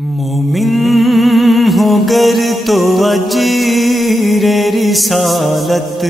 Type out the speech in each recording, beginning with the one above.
مومن ہو گر تو اجیر رسالت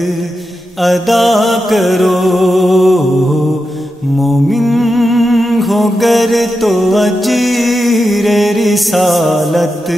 ادا کرو۔ مومن ہو گر تو اجیر رسالت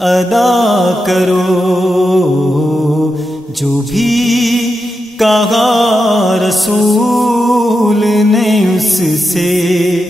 ادا کرو۔ جو بھی کہا رسول نے اس سے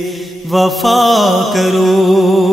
وفا کرو۔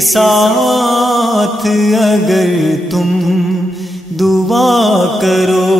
ساتھ اگر تم دعا کرو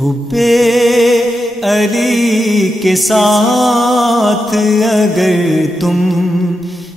حبے علی کے ساتھ اگر تم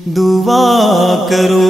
دعا کرو۔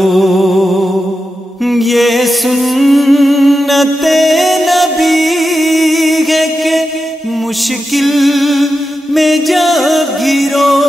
یہ سنت نبی ہے کہ مشکل میں جب گرو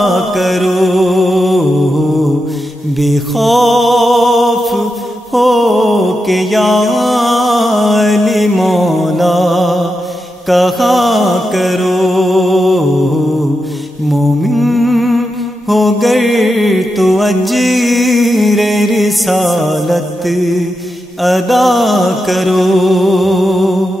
کرو۔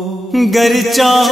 گر چاہتے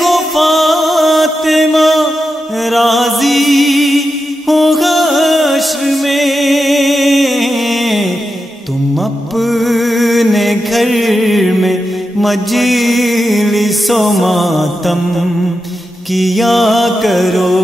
ہو فاطمہ، راضی ہو حشر میں۔ تم اپنے گھر میں مجلس و ماتم کیا کرو۔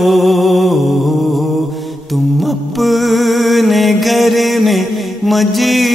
تم اپنے گھر میں مجلس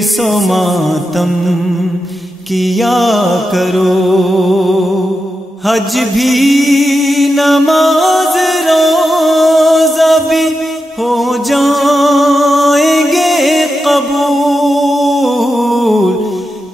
و ماتم کیا کرو؟ حج بھی نماز روزہ بھی ہو جائیں گے قبول۔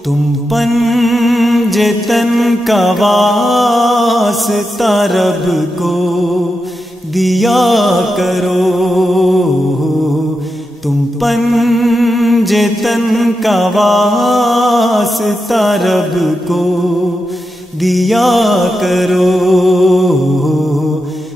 تم پنجتن کا واسطہ رب کو دیا کرو۔ پنجتن کا واسطہ رب کو دیا کرو۔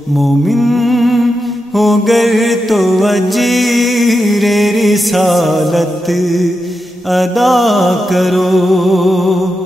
مومن ہو گر تو اجیر رسالت ادا کرو۔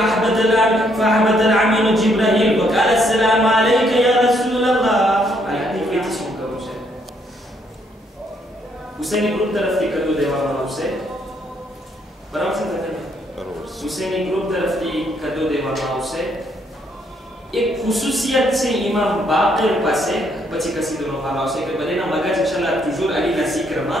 Ciel ce imam ba el pase, pati ca si domnul Hala, o să-i că bădena magaj așa la tujur, ali la zicrăma,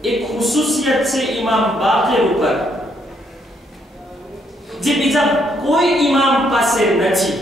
e khususia ce imam ba el upar. Je bija koi imam pase nati.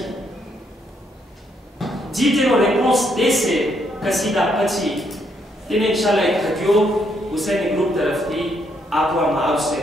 Je tero réponse dese kasida pachi. Tene inshallah ek hadiyo usain group taraf thi apwa maav se.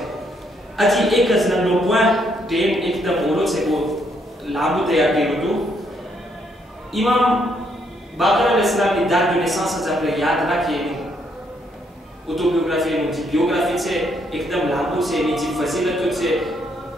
Aji ek az nanno point tem bolo se لابو تیار کی بطو امام باقر علیہ السلام کی دار جو نیسان سے جب رہے یاد رہا کیے نہیں اوٹو بیوگرافی ہے مجھے بیوگرافی چھے ایک دم لابو سے نیچی فضیلت ہو چھے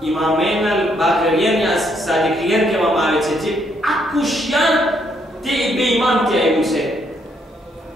امام این الباقرین یا صادقین کے ممارے چھے جی اکوشیان تی بے امام کیا ہے اسے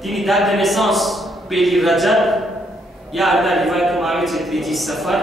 تینی دار جو نیسان سے پیلی رجل یا اردہ روایت ممارے چھے تیجی سفر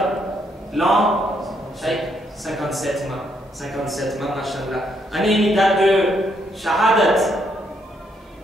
لان شاید سکھان سیٹ 57 ما شاء الله أنا هنا داد شهادة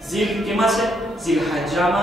ذي كماسة ذي الحجامة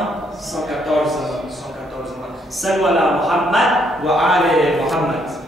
114 114 صلوا محمد وعلى محمد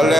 dalle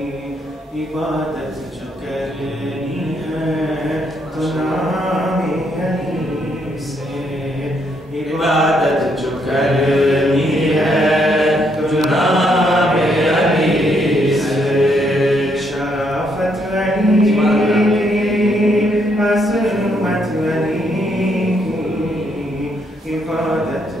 give her that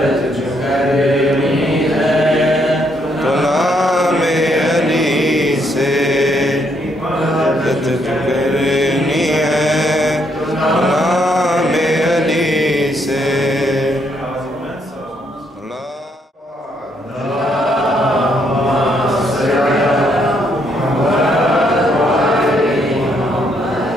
de jogar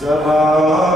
Zaha.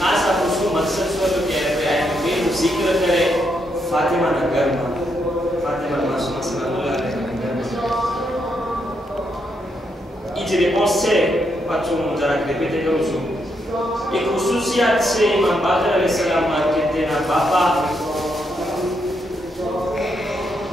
ખાસ આપણું શું મકસદ શું હતું કે આઈ બેનું જિક્ર કરે ફાતિમાના ઘરમાં ફાતિમા માસૂમ સલામ એ જે રિપોર્ટ છે પાછું હું જરાક રિપીટ કરું છું એક ખુશુસિયાત છે ઇમામ બાદર અલી સલામમાં કે તેના બાપા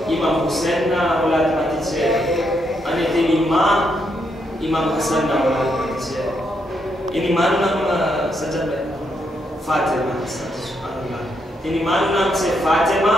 ઇમામ હુસેનના ઓલાદમાંથી છે અને તેની માં Imam Hasan na Imam Hussein. Ini mana saja Fatima subhanallah. Ini mana se Fatima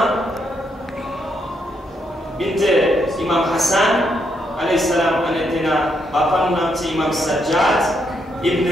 binte Imam Hasan alaihissalam anatena bapan nam se Imam Sajjad ابن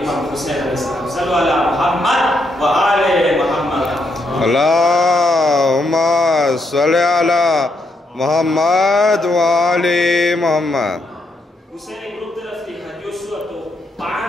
امام حسين عليه السلام صلوا على محمد وآل محمد اللهم صل على محمد وآل محمد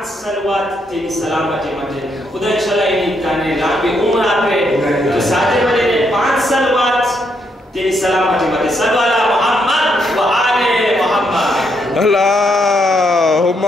پانچ سلوات تیری سلامت مجھے خدا انشاءاللہ انہی تانے لامبی عمر آتے تو ساتھے مجھے پانچ سلوات تیری سلامت مجھے سلوالہ محمد و آل محمد۔ اللہم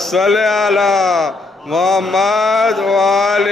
صلی علی محمد و آل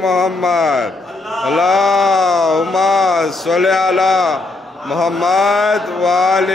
محمد۔ اللہم صلی محمد و آل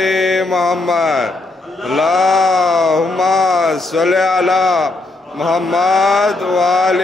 محمد۔ اللهم صل على محمد وآل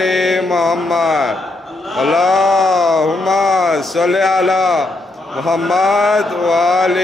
محمد. اللهم صل على محمد وآل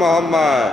محمد.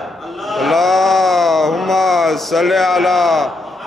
اللهم صل على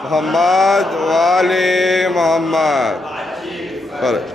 محمد وآل محمد. فرج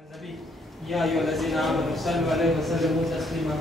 النبي يا أيها الذين آمنوا صلوا عليه وسلموا تسليما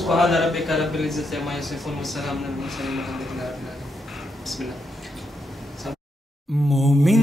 سبحان ربك رب العزة عما يصفون وسلام على المرسلين والحمد لله رب العالمين بسم الله مومن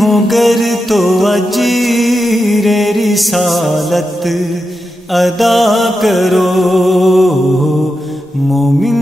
ہو گر تو اجیر رسالت ادا کرو۔ مومن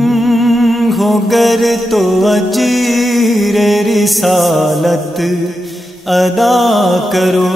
ہو گر تو اجیر رسالت ادا کرو۔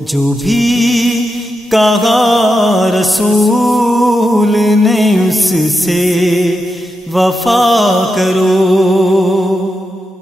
جو بھی کہا رسول نے اس سے وفا کرو۔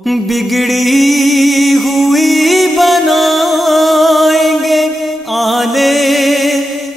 بگڑی ہوئی بنائیں گے آلے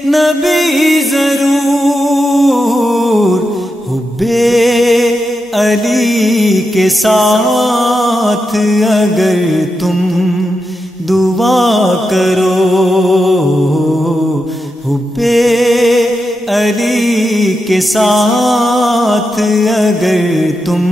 نبی ضرور۔ حب علی کے ساتھ اگر تم دعا کرو حبے علی کے ساتھ اگر تم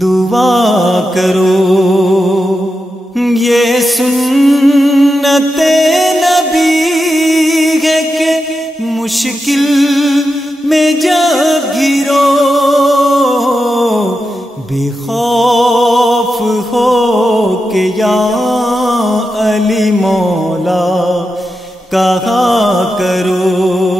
دعا کرو